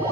爆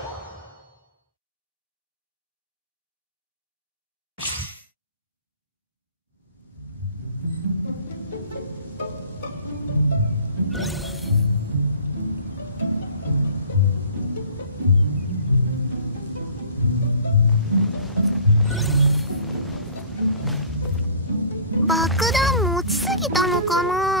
弾持ちすぎたのかな？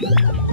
you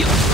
You...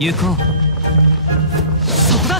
行こう。そこだ。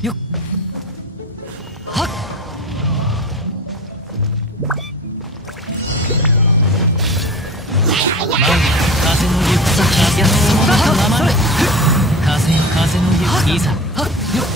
よっ。はっ。風のリくック先やそこだまま風風のリく。いざはっ。よっ。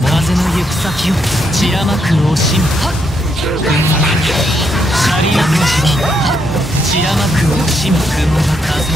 風の行く先を。散らまく惜しむ車。車輪の芝はっく惜しむ雲が風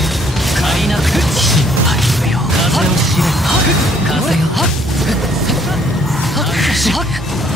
借りなく心配無用風を知れ風よ風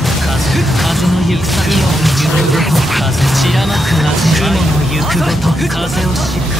風の行く先を。行くごと風散らまく風雲の行くごと風を敷く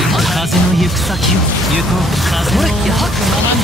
風の行く先を行こう風の赴くままに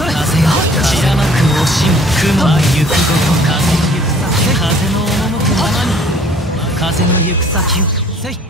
風よ散らまく惜しむ雲は行くごと風の行く先風の赴くままに風の行く先をせい